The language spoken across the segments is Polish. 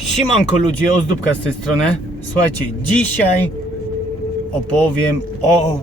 Siemanko ludzie, Ozdóbka z tej strony. Słuchajcie, dzisiaj opowiem o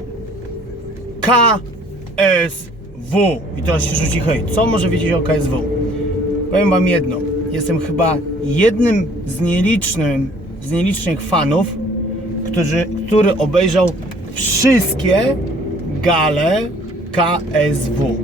KSW. I teraz się rzuci hej, co może wiedzieć o KSW? Powiem wam jedno, jestem chyba jednym z nielicznych, z nielicznych fanów, którzy, który obejrzał wszystkie gale KSW.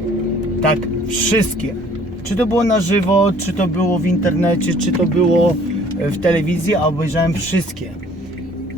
Tak, wszystkie. Czy to było na żywo, czy to było w internecie, czy to było w telewizji, a obejrzałem wszystkie.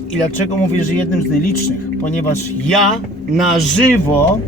I dlaczego mówię, że jednym z nielicznych? Ponieważ ja na żywo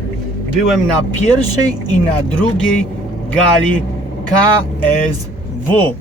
byłem na pierwszej i na drugiej gali KSW,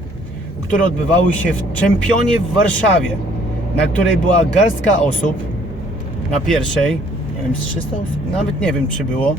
które odbywały się w Czempionie w Warszawie, na której była garstka osób, na pierwszej, nie wiem, z 300 osób, nawet nie wiem czy było,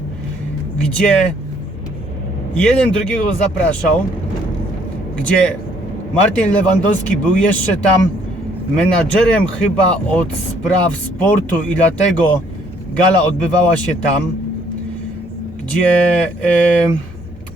gdzie jeden drugiego zapraszał, gdzie Martin Lewandowski był jeszcze tam menadżerem chyba od spraw sportu i dlatego gala odbywała się tam, gdzie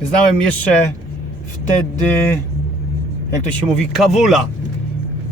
e, znałem jeszcze wtedy, jak to się mówi, Kawula.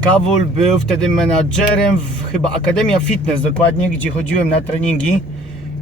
Kawul był wtedy menadżerem w chyba Akademia Fitness dokładnie, gdzie chodziłem na treningi,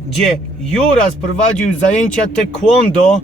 gdzie Juras prowadził zajęcia taekwondo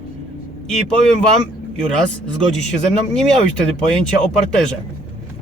i powiem wam, Juras, zgodzisz się ze mną, nie miałeś wtedy pojęcia o parterze,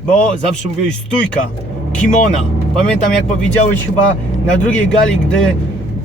bo zawsze mówiłeś stójka, kimona. Pamiętam jak powiedziałeś chyba na drugiej gali, gdy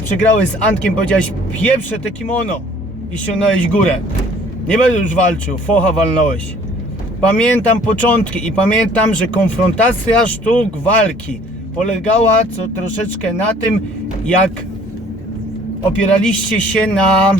przegrałeś z Antkiem, powiedziałeś pieprze te kimono i ściągnąłeś górę. Nie będę już walczył, focha walnąłeś. Pamiętam początki i pamiętam, że konfrontacja sztuk walki polegała co troszeczkę na tym, jak opieraliście się na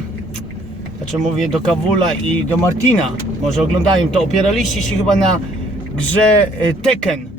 znaczy mówię do Kawula i do Martina, może oglądają to, opieraliście się chyba na grze e, Tekken,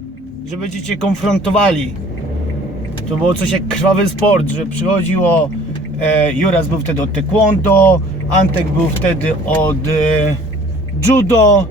że będziecie konfrontowali. To było coś jak krwawy sport, że przychodziło, e, Juras był wtedy od taekwondo, Antek był wtedy od e, judo.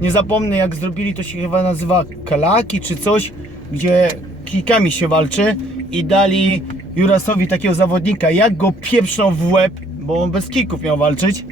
Nie zapomnę jak zrobili, to się chyba nazywa kalaki czy coś, gdzie kijkami się walczy i dali Jurasowi takiego zawodnika, jak go pieprzną w łeb, bo on bez kików miał walczyć,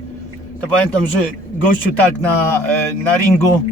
to pamiętam, że gościu tak na, e, na ringu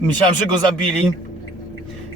myślałem, że go zabili,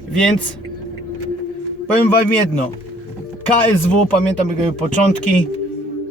więc powiem wam jedno, KSW, pamiętam jego początki,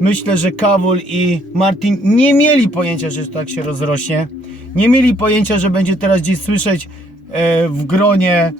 myślę, że Kawul i Martin nie mieli pojęcia, że to tak się rozrośnie, nie mieli pojęcia, że będzie teraz gdzieś słyszeć e, w gronie,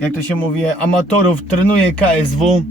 jak to się mówi, amatorów, trenuje KSW,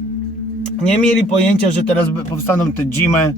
nie mieli pojęcia, że teraz powstaną te gymy.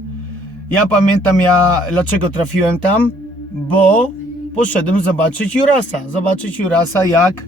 Ja pamiętam, ja dlaczego trafiłem tam, bo poszedłem zobaczyć Jurasa, zobaczyć Jurasa jak,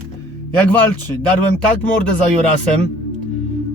jak walczy. Darłem tak mordę za Jurasem,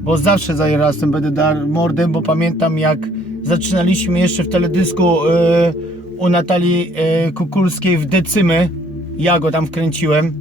bo zawsze za Jurasem będę dar mordę, bo pamiętam jak zaczynaliśmy jeszcze w teledysku yy, u Natalii yy, Kukulskiej w Decymy, ja go tam wkręciłem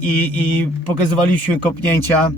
i, i pokazywaliśmy kopnięcia,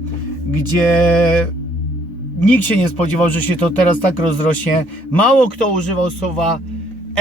gdzie nikt się nie spodziewał, że się to teraz tak rozrośnie. Mało kto używał słowa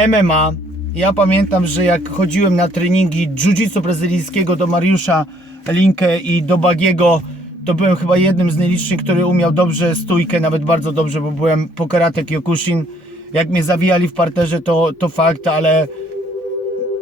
MMA. Ja pamiętam, że jak chodziłem na treningi jiu-jitsu brazylijskiego do Mariusza Linkę i do Bagiego, to byłem chyba jednym z nielicznych, który umiał dobrze stójkę, nawet bardzo dobrze, bo byłem po karate Kyokushin. Jak mnie zawijali w parterze, to, to fakt, ale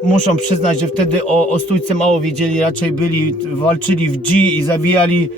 muszą przyznać, że wtedy o, o stójce mało wiedzieli, raczej byli, walczyli w G i zawijali,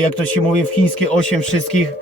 jak to się mówi, w chińskie 8 wszystkich.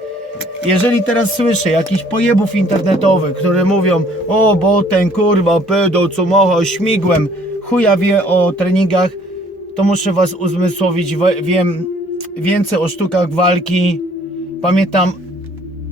Jeżeli teraz słyszę jakichś pojebów internetowych, które mówią, o bo ten kurwa pedo, co macha śmigłem, chuja wie o treningach, to muszę was uzmysłowić, wiem więcej o sztukach walki, pamiętam,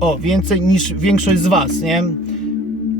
o, więcej niż większość z was, nie?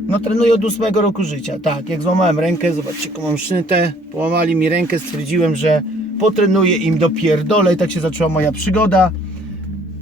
No trenuję od 8 roku życia, tak. Jak złamałem rękę, zobaczcie, jaką mam sznytę, połamali mi rękę, stwierdziłem, że potrenuję im dopierdolę i tak się zaczęła moja przygoda.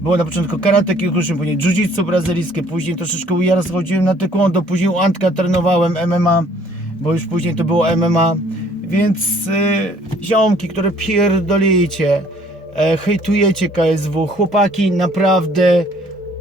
Było na początku karate kyokushin, później jiu-jitsu brazylijskie, później troszeczkę Jara chodziłem na taekwondo, później u Antka trenowałem MMA, bo już później to było MMA. Więc y, ziomki, które pierdolicie, e, hejtujecie KSW, chłopaki naprawdę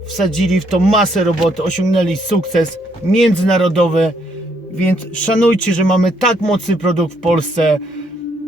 wsadzili w to masę roboty, osiągnęli sukces międzynarodowy, więc szanujcie, że mamy tak mocny produkt w Polsce.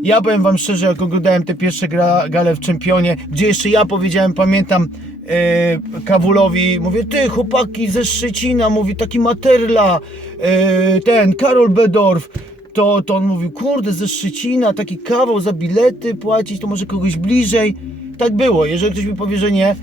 Ja powiem wam szczerze, jak oglądałem te pierwsze gra, gale w Czempionie, gdzie jeszcze ja powiedziałem, pamiętam e, Kawulowi, mówię, ty chłopaki ze Szczecina, mówi taki Materla, e, ten Karol Bedorf, to, to on mówił, kurde, ze Szczecina taki kawał za bilety płacić, to może kogoś bliżej. Tak było, jeżeli ktoś mi powie, że nie,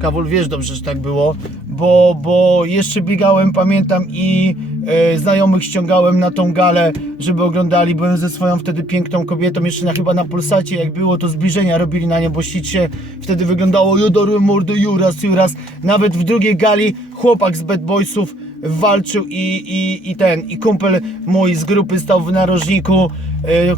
Kawul, wiesz dobrze, że tak było, bo, bo jeszcze biegałem, pamiętam i e, znajomych ściągałem na tą galę, żeby oglądali, byłem ze swoją wtedy piękną kobietą, jeszcze na, chyba na Pulsacie, jak było to zbliżenia robili na nieboszczycie, wtedy wyglądało jodorłem mordy Juras, Juras, nawet w drugiej gali chłopak z Bad Boysów walczył i, i, i ten, i kumpel mój z grupy stał w narożniku, e,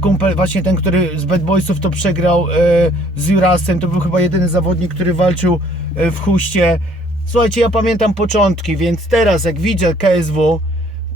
kumpel właśnie ten, który z Bad Boysów to przegrał e, z Jurasem, to był chyba jedyny zawodnik, który walczył w huście. Słuchajcie, ja pamiętam początki, więc teraz jak widzę KSW,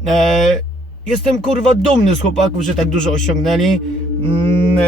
e, jestem kurwa dumny z chłopaków, że tak dużo osiągnęli. Mm, e,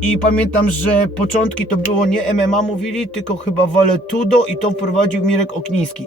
I pamiętam, że początki to było nie MMA mówili, tylko chyba Valetudo i to wprowadził Mirek Okniński.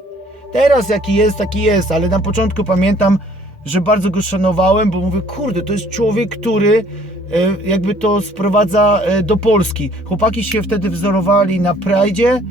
Teraz jaki jest, taki jest, ale na początku pamiętam, że bardzo go szanowałem, bo mówię, kurde, to jest człowiek, który e, jakby to sprowadza e, do Polski. Chłopaki się wtedy wzorowali na Pride'zie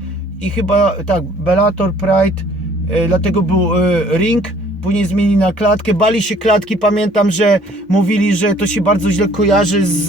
i chyba, tak, Bellator, Pride, e, dlatego był ring, później zmienili na klatkę, bali się klatki, pamiętam, że mówili, że to się bardzo źle kojarzy z,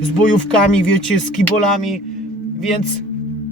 z bojówkami, wiecie, z kibolami, więc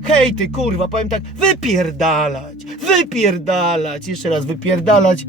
hej ty kurwa, powiem tak, wypierdalać, wypierdalać, jeszcze raz wypierdalać,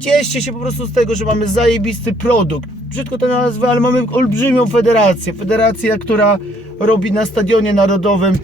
Cieszcie się po prostu z tego, że mamy zajebisty produkt. Brzydko to nazwę, ale mamy olbrzymią federację. Federacja, która robi na stadionie narodowym.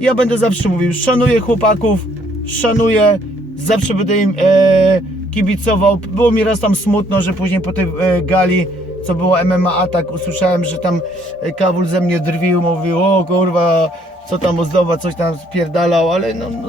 Ja będę zawsze mówił, szanuję chłopaków, szanuję, zawsze będę im e, kibicował. Było mi raz tam smutno, że później po tej e, gali, co było MMA Atak, usłyszałem, że tam e, Kawul ze mnie drwił, mówił, o kurwa, co tam ozdoba, coś tam spierdalał, ale no, no,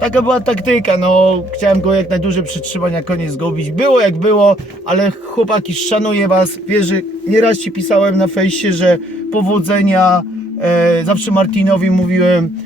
taka była taktyka, no chciałem go jak najdłużej przytrzymać, na koniec zgubić. Było jak było, ale chłopaki, szanuję was, wierzę, nieraz ci pisałem na fejsie, że powodzenia, e, zawsze Martinowi mówiłem,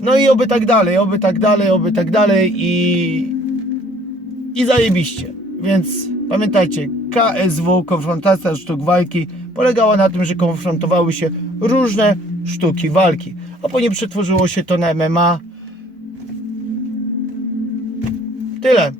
no i oby tak dalej, oby tak dalej, oby tak dalej i, i zajebiście. Więc pamiętajcie, KSW, konfrontacja sztuk walki, polegała na tym, że konfrontowały się różne sztuki walki. A później przetworzyło się to na MMA. Tyle.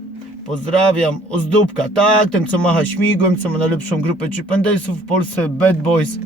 Pozdrawiam. Ozdóbka, tak, ten co macha śmigłem, co ma najlepszą grupę chipendejsów w Polsce, Bad Boys.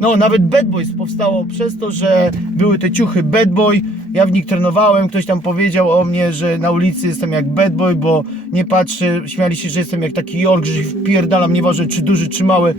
No, nawet Bad Boys powstało przez to, że były te ciuchy Bad Boy. Ja w nich trenowałem, ktoś tam powiedział o mnie, że na ulicy jestem jak Bad Boy, bo nie patrzę, śmiali się, że jestem jak taki York, że się wpierdalam, nieważne czy duży, czy mały.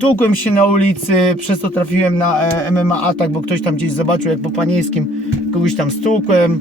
Tłukłem się na ulicy, przez to trafiłem na e, MMA atak, bo ktoś tam gdzieś zobaczył, jak po panieńskim kogoś tam stłukłem.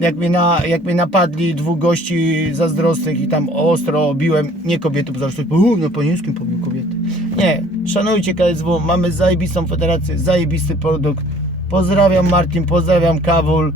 Jak mnie, na, jak mnie napadli dwóch gości zazdrosnych i tam ostro biłem, nie kobiety, bo zaraz ktoś powie, "U, na panieńskim pobił kobiety. Nie, szanujcie KSW, mamy zajebistą federację, zajebisty produkt. Pozdrawiam Martin, pozdrawiam Kawul.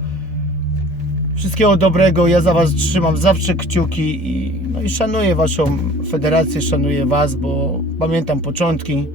Wszystkiego dobrego, ja za was trzymam zawsze kciuki i, no i szanuję waszą federację, szanuję was, bo pamiętam początki.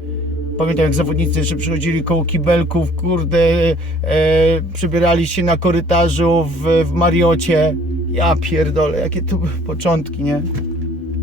Pamiętam jak zawodnicy jeszcze przychodzili koło kibelków, kurde, e, przebierali się na korytarzu w, w Mariocie. Ja pierdolę, jakie to były początki, nie?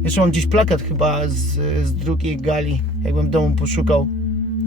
Jeszcze mam gdzieś plakat chyba z, z drugiej gali, jakbym domu poszukał.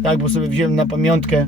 Tak, bo sobie wziąłem na pamiątkę.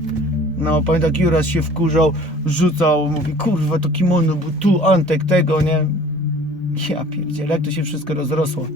No, pamiętam Juras się wkurzał, rzucał, mówi, kurwa to kimono, bo tu Antek tego, nie? Ja pierdzielę, jak to się wszystko rozrosło.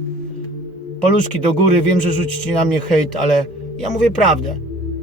Paluszki do góry, wiem, że rzucicie na mnie hejt, ale ja mówię prawdę.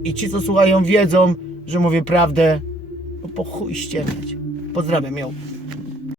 I ci, co słuchają, wiedzą, że mówię prawdę, bo po chuj ściemniać. Pozdrawiam ją.